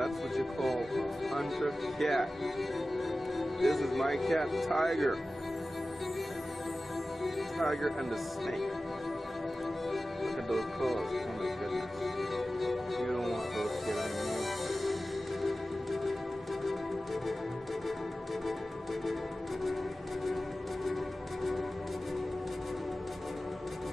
that's what you call hunter cat. This is my cat, Tiger. Tiger and the snake. Look at those claws.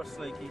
Poor Snakey.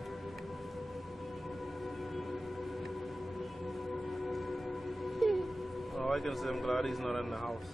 Oh, I can say I'm glad he's not in the house.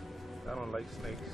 I don't like snakes.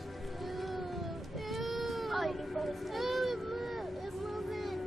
Oh, you can go to sleep. It's moving.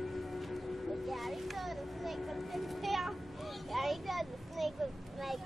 But Daddy said the snake was six tail. Daddy said the snake was like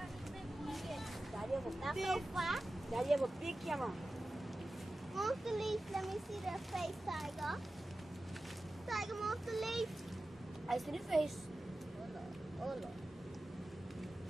Daddy have a not big, so fast. Daddy have a big camera. Move the leaf. Let me see their face, Tiger. Tiger, move the leaf. I see the face. Oh no. Oh no.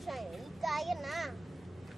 Shiny Tiger now.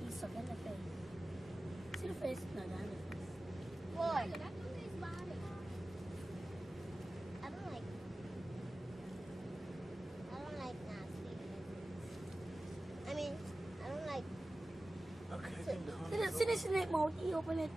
He's sucking the face. See the face? No, not the face. Boy. I don't like. I don't like nasty. I mean, I don't like. Okay, I think the See the, see the snake mouth? He open it.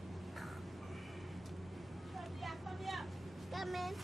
Come in.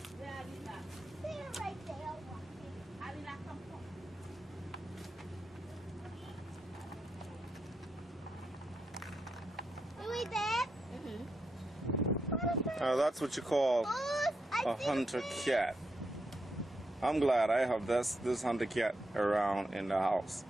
See it right there. You eat that? What is that? Uh, that's what you call Oh, I a hunter the cat. I'm glad I have this this hunter cat around in the house,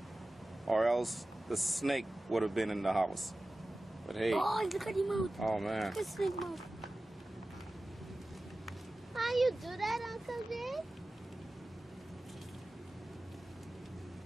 or else the snake would have been in the house. But hey, Oh, look at the mouth. oh man, Look at the snake mouth. How you do that, Uncle Jay?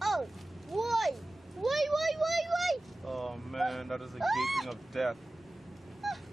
Oh, why? Why, why, why, why? oh man, that is a gaping of death.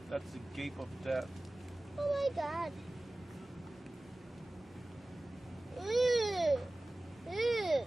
That's a gape of death. Oh my god. Ew. Ew.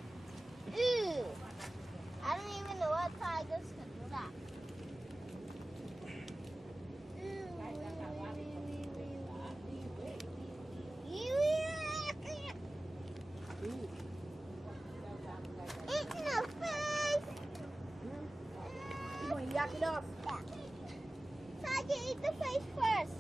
Ew. I don't even know what tigers can do that. Eat in the face. You yak it off. Tiger, eat the face first.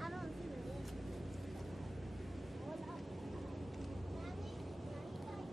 I don't see the leaf.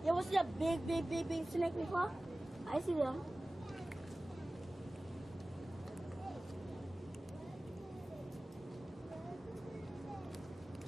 You ever see a big, big, big, big snake before? I see them.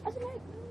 A snake.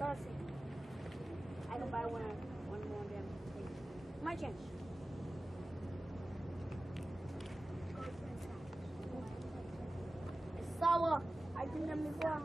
I can buy one, one more damn thing. My chance. It's sour. I think them before.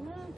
Mm.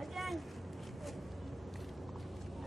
Again.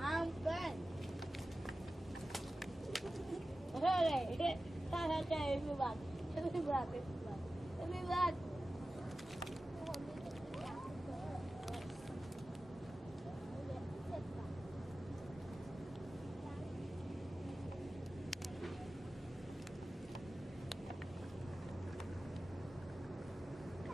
I'm good. Okay, okay, everybody, everybody, everybody, let me back.